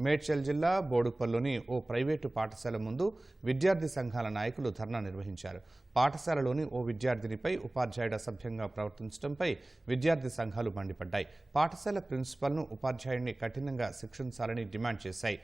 మేడ్చల్ జిల్లా బోడుపల్లిలోని ఓ ప్రైవేటు పాఠశాల ముందు విద్యార్థి సంఘాల నాయకులు ధర్నా నిర్వహించారు పాఠశాలలోని ఓ విద్యార్థినిపై ఉపాధ్యాయుడు అసభ్యంగా ప్రవర్తించడంపై విద్యార్థి సంఘాలు మండిపడ్డాయి పాఠశాల ప్రిన్సిపల్ను ఉపాధ్యాయుడిని కఠినంగా శిక్షించాలని డిమాండ్ చేశాయి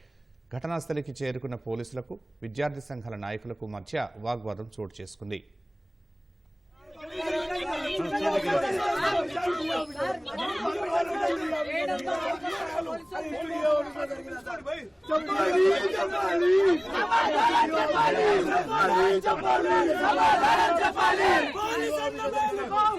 ఘటనాస్థలికి చేరుకున్న పోలీసులకు విద్యార్థి సంఘాల నాయకులకు మధ్య వాగ్వాదం చోటు చేసుకుంది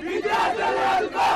విద్యార్థులను